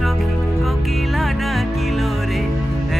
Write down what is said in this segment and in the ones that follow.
সখী ককিলা ডাকিল রে।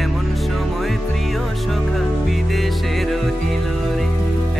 এমন সময় প্রিয় সখা বিদেশে রহিল রে।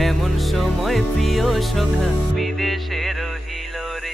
এমন সময় প্রিয় সখা বিদেশে রহিল রে।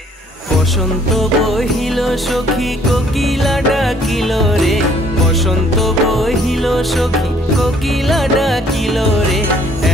বসন্ত বহিল সখী কোকিলা ডাকিল রে। বসন্ত বহিল সখী কোকিলা ডাকিল রে।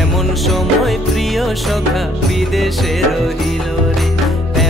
এমন সময় প্রিয় সখা বিদেশে রহিল রে।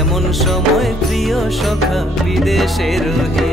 এমন সময় প্রিয় সখা বিদেশে রহিল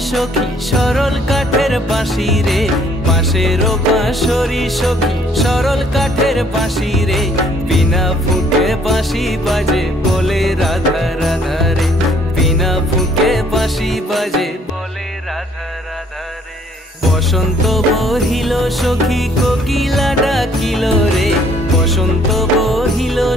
সখী, সরল কাঠের বাঁশি রে। পাশেরও বাঁশরি সখী, সরল কাঠের বাঁশি রে। বিনা ফুকে বাঁশি বাজে বলে রাধা রাধা রে। বিনা ফুকে বাঁশি বাজে বলে রাধা রাধা রে। বসন্ত বহিল সখী, কোকিলা ডাকিল রে। বসন্ত বহিল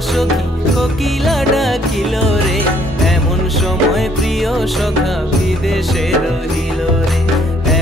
সখী, কোকিলা ডাকিল রে। এমন সময় প্রিয় সখা বিদেশে রহিল রে।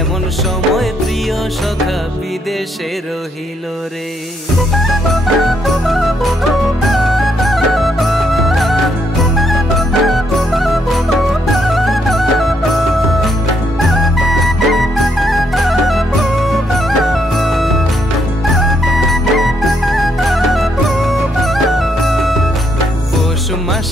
এমন সময় প্রিয় সখা বিদেশে রহিল রে।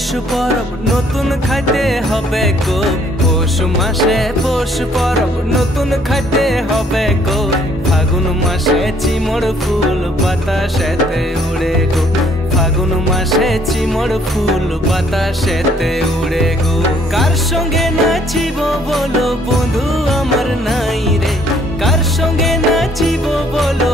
পৌষ পরব, নতুন খাইতে হবে গো। পৌষ মাসে পৌষ পরব, নতুন খাইতে হবে গো। ফাগুন মাসে চিমড় ফুল বাতাসেতে উড়ে গো। ফাগুন মাসে চিমড় ফুল বাতাসেতে উড়ে গো। কার সঙ্গে নাচিব বলো বন্ধু আমার নাই রে। কার সঙ্গে নাচিব বলো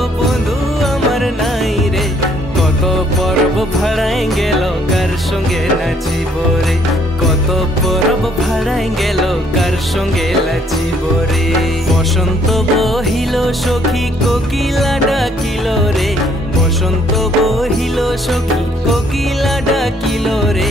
সঙ্গে নাচিব রে কত পরব ভাড়াই গেল কার সঙ্গে নাচিব রে বসন্ত বহিল, সখী কোকিলা ডাকিল রে। বসন্ত বহিল, সখী কোকিলা ডাকিল রে।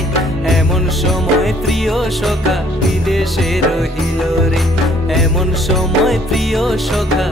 এমন সময় প্রিয় সখা বিদেশে রহিল রে। এমন সময় প্রিয় সখা